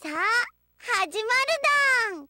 さあ始まるだん。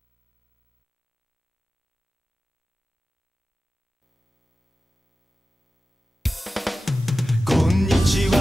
こんにちは。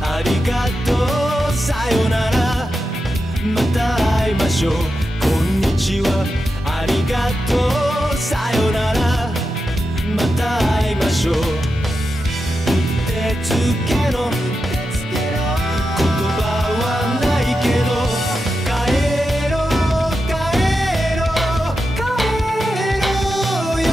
ありがとう。さよなら。また会いましょう。こんにちは。ありがとう。さよなら。また会いましょう。うってつけの言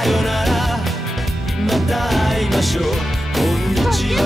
さよならまた会いましょう。こんにちは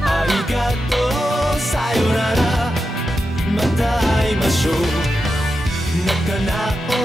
ありがとうさよならまた会いましょう。仲直